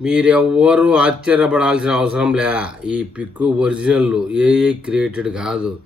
మీరెవ్వరూ ఆశ్చర్యపడాల్సిన అవసరం లే. ఈ పిక్కు ఒరిజినల్ ఏఐ క్రియేటెడ్ కాదు.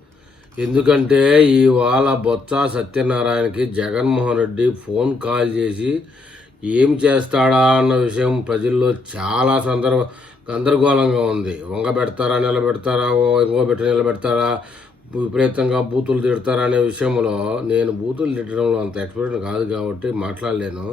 ఎందుకంటే ఇవాళ బొత్స సత్యనారాయణకి జగన్మోహన్ రెడ్డి ఫోన్ కాల్ చేసి ఏం చేస్తాడా అన్న విషయం ప్రజల్లో చాలా సందర్భ గందరగోళంగా ఉంది. వంగ పెడతారా నిలబెడతారా ఓ ఇంకో పెట్టి నిలబెడతారా విపరీతంగా బూతులు తిడతారా అనే విషయంలో నేను బూతులు తిట్టడంలో అంత ఎక్స్పీరియన్స్ కాదు కాబట్టి మాట్లాడలేను.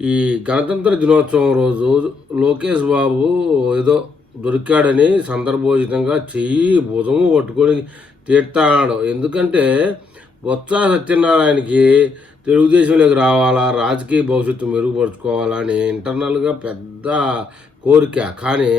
ఈ గణతంత్ర దినోత్సవం రోజు లోకేష్ బాబు ఏదో దొరికాడని సందర్భోచితంగా చెయ్యి భుజము పట్టుకొని తిడతాడు. ఎందుకంటే బొత్స సత్యనారాయణకి తెలుగుదేశంలోకి రావాలా రాజకీయ భవిష్యత్తు మెరుగుపరుచుకోవాలా అని ఇంటర్నల్గా పెద్ద కోరిక. కానీ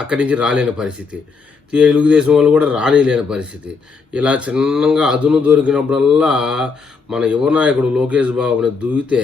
అక్కడి నుంచి రాలేని పరిస్థితి. తెలుగుదేశం వాళ్ళు కూడా రానిలేని పరిస్థితి. ఇలా చిన్నగా అదును దొరికినప్పుడల్లా మన యువ నాయకుడు లోకేష్ బాబుని దూవితే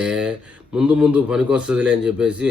ముందు ముందు పనికొస్తుందిలే అని చెప్పేసి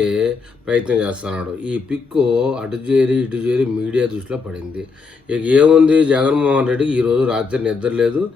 ప్రయత్నం చేస్తున్నాడు. ఈ పిక్కు అటు చేరి ఇటు చేరి మీడియా దృష్టిలో పడింది. ఇక ఏముంది? జగన్మోహన్ రెడ్డికి ఈరోజు రాత్రి నిద్ర లేదు.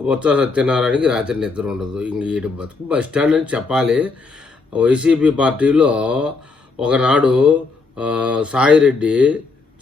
బొత్స సత్యనారాయణకి రాత్రి నిద్ర ఉండదు. ఇంక ఈ బతుకు బస్ స్టాండ్ అని చెప్పాలి. వైసీపీ పార్టీలో ఒకనాడు సాయిరెడ్డి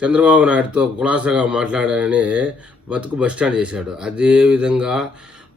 చంద్రబాబు నాయుడుతో కులాసగా మాట్లాడానని బతుకు బస్టాండ్ చేశాడు. అదేవిధంగా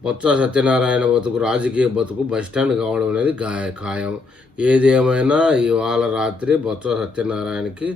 బొత్స సత్యనారాయణ బతుకు రాజకీయ బతుకు బస్టాండ్ కావడం అనేది గాయ ఖాయం. ఏదేమైనా ఇవాళ రాత్రి బొత్స సత్యనారాయణకి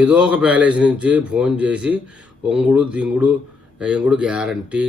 ఏదో ఒక ప్యాలెస్ నుంచి ఫోన్ చేసి ఒంగుడు దింగుడు ఎంగుడు గ్యారంటీ.